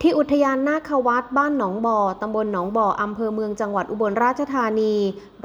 ที่อุทยานนาควัดบ้านหนองบ่อ ตำบลหนองบ่อ อำเภอเมืองจังหวัดอุบลราชธานี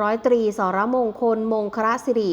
ร้อยตรีสรมงคล มงคระสิริ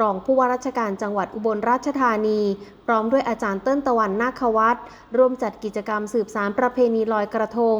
รองผู้ว่าราชการจังหวัดอุบลราชธานี พร้อมด้วยอาจารย์เติ้ลตะวันนาควัดร่วมจัดกิจกรรมสืบสารประเพณีลอยกระทง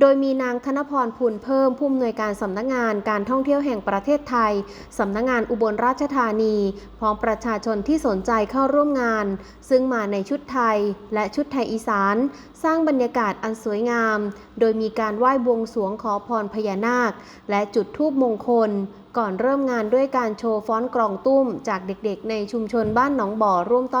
โดยมีนางธนพรพูนเพิ่มผู้อำนวยการสำนักงานการท่องเที่ยวแห่งประเทศไทยสำนักงานอุบลราชธานี พร้อมประชาชนที่สนใจเข้าร่วมงาน ซึ่งมาในชุดไทยและชุดไทยอีสาน สร้างบรรยากาศอันสวยงาม โดยมีการไหว้บวงสรวงขอพรพญานาค และจุดธูปมงคลก่อนเริ่มงานด้วยการโชว์ฟ้อนกลองตุ้มจากเด็กๆ ในชุมชนบ้านหนองบ่อร่วมต้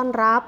อนรับ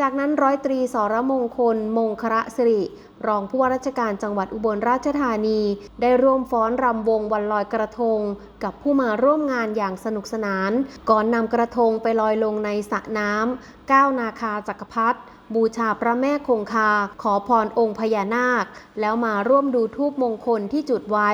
จากนั้นร้อยตรีสรมงคล มงคระสิริ รองผู้ว่าราชการจังหวัดอุบลราชธานี ได้ร่วมฟ้อนรำวงวันลอยกระทง กับผู้มาร่วมงานอย่างสนุกสนาน ก่อนนำกระทงไปลอยลงในสระน้ำก้าวนาคาจักรพรรดิบูชาพระแม่คงคา ขอพรองค์พญานาค แล้วมาร่วมดูทูปมงคลที่จุดไว้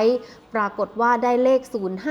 ปรากฏว่าได้เลข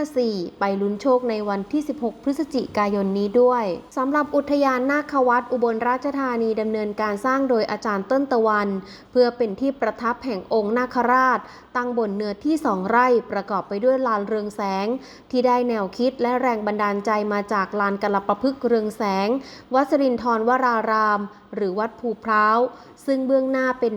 054 ไปลุ้นโชคในวันที่ 16 พฤศจิกายนนี้ด้วยสำหรับอุทยานนาควัดอุบลราชธานีดำเนินการสร้างโดยอาจารย์เติ้ลตะวัน เพื่อเป็นที่ประทับแห่งองค์นาคราช ตั้งบนเนื้อที่สองไร่ประกอบไปด้วยลานเรืองแสง ที่ได้แนวคิดและแรงบันดาลใจมาจากลานกลประพึกเรืองแสง วัดสรินทรวราราม หรือวัดภูพร้าวซึ่งเบื้องหน้าเป็น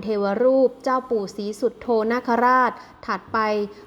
เทวรูปเจ้าปู่ศรีสุดโทนาคราช ถัดไป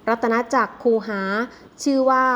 รัตนจักรคูหา ชื่อว่า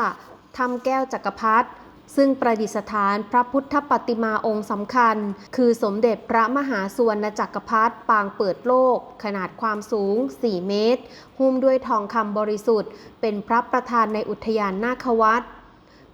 ถ้ำแก้วจักรพรรดิ ซึ่งประดิษฐานพระพุทธปฏิมาองค์สำคัญ คือสมเด็จพระมหาสุวรรณจักรพรรดิปางเปิดโลก ขนาดความสูง 4 เมตร หุ้มด้วยทองคำบริสุทธิ์ เป็นพระประธานในอุทยานนาควัด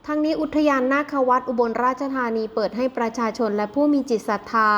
ทั้งนี้อุทยานนาควัดอุบลราชธานีเปิดให้ประชาชนและผู้มีจิตศรัทธา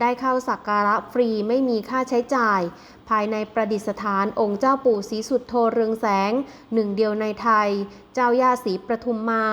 ได้เข้าสักการะฟรีไม่มีค่าใช้จ่าย ภายในประดิษฐานองค์เจ้าปู่ศรีสุดโทเรืองแสง หนึ่งเดียวในไทย เจ้าย่าศรีประทุมมา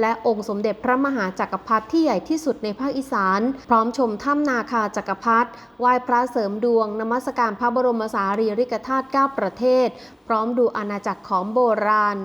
และองค์สมเด็จพระมหาจักรพรรดิที่ใหญ่ที่สุดในภาคอีสาน พร้อมชมถ้ำนาคาจักรพรรดิไหว้พระเสริมดวงนมัสการพระบรมสารีริกธาตุ9ประเทศ พร้อมดูอาณาจักรของโบราณ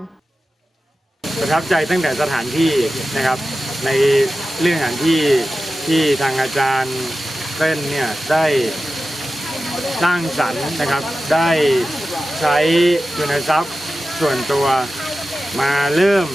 ประทับใจตั้งแต่สถานที่นะครับ ในเรื่องสถานที่ที่ทางอาจารย์เต้นเนี่ยได้สร้างสรรค์นะครับ ได้ใช้ทุนทรัพย์ส่วนตัวมาเริ่ม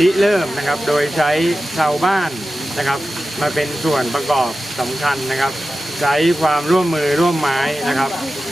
ริเริ่มนะครับ โดยใช้ชาวบ้านนะครับ มาเป็นส่วนประกอบสำคัญนะครับ ใช้ความร่วมมือร่วมไม้นะครับ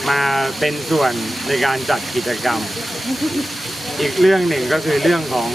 มาเป็นส่วนในการจัดกิจกรรม อีกเรื่องหนึ่งก็คือเรื่องของ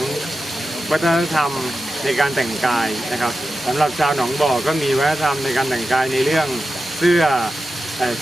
วัฒนธรรมในการแต่งกายนะครับสำหรับชาวหนองบ่อก็มีวัฒนธรรมในการแต่งกายในเรื่องเสื้อ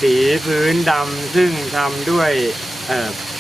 สีพื้นดำซึ่งทำด้วย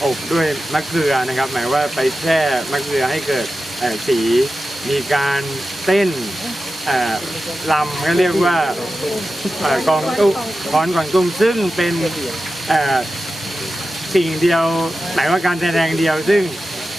อบด้วยมะเขือนะครับ หมายว่าไปแช่มะเขือให้เกิดสีมีการเต้นลำก็เรียกว่ากองตุ้คอนกองตุ้มซึ่งเป็นสิ่งเดียวหมายว่าการแสดงเดียวซึ่ง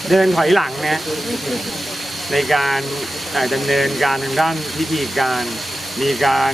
เดินถอยหลังนะในการดำเนินการทางด้านพิธีการมีการ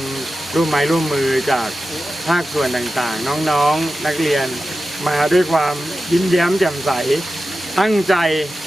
ร่วมไม้ร่วมมือจากภาคส่วนต่างๆ น้องๆ นักเรียนมาด้วยความยิ้มแย้มแจ่มใส ตั้งใจ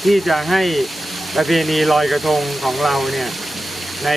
ที่จะให้ประเพณีลอยกระทงของเราเนี่ยใน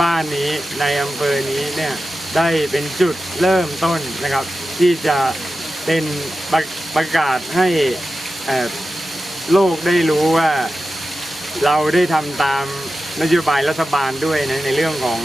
บ้านนี้ในอำเภอนี้เนี่ยได้เป็นจุดเริ่มต้นนะครับ ที่จะเป็นประประกาศให้อ่อ โลกได้รู้ว่าเราได้ทำตามนโยบายรัฐบาลด้วยนะในเรื่องของ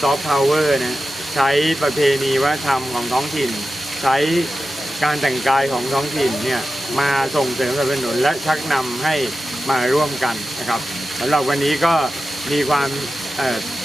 ซอฟต์พาวเวอร์นะใช้ประเพณีวัฒนธรรมของท้องถิ่น ใช้การแต่งกายของท้องถิ่นเนี่ยมาส่งเสริมสนับสนุนและชักนำให้มาร่วมกันนะครับสำหรับวันนี้ก็มีความ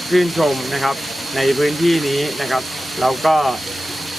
ชื่นชมนะครับในพื้นที่นี้นะครับ เราก็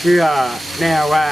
เชื่อแน่ว่า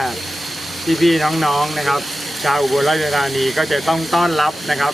พี่ๆน้องๆนะครับ ชาวอุบลราชธานีก็จะต้องต้อนรับนะครับ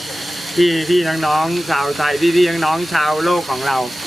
พี่พี่น้องๆชาวไทยพี่พี่น้องๆชาวโลกของเรา